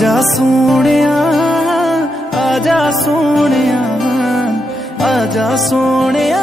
ਸੋਹਣਿਆ, ਆਜਾ ਸੋਹਣਿਆ ਆਜਾ ਸੋਹਣਿਆ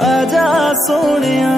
ਆਜਾ ਸੋਹਣਿਆ।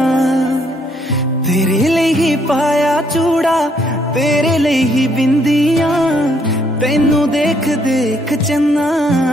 ਤੇਰੇ ਲਈ ਹੀ ਪਾਇਆ ਚੂੜਾ, ਤੇਰੇ ਲਈ ਹੀ ਬਿੰਦੀਆਂ, ਤੈਨੂੰ ਦੇਖ ਦੇਖ ਚੰਨਾ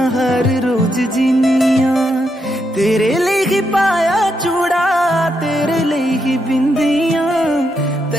ਹਰ ਰੋਜ਼ ਜੀਨੀਆਂ। ਤੇਰੇ ਲਈ ਹੀ ਪਾਇਆ ਚੂੜਾ, ਤੇਰੇ ਲਈ ਹੀ ਬਿੰਦੀਆਂ।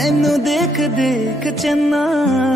ਤੈਨੂੰ ਦੇਖ ਦੇਖ ਚੰਨਾ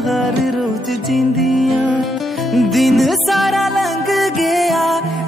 ਹਰ ਰੋਜ਼ ਜਿੰਦੀਆਂ ਦਿਨ ਸਾਰਾ ਲੰਘ ਗਿਆ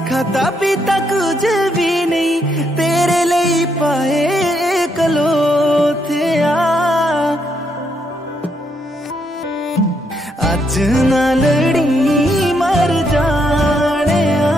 ਖਾਤਾ ਪੀਤਾ ਕੁਝ ਵੀ ਨਹੀਂ ਤੇਰੇ ਲਈ ਪਾਏ ਕਲੋਥਿਆ ਅੱਜ ਨਾ ਲੜੀ ਮਰ ਜਾਣਿਆ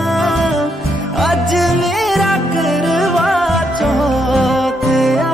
ਅੱਜ ਮੇਰਾ ਕਰਵਾ ਚੋਤਿਆ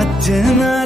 ਅੱਜ ਨਾ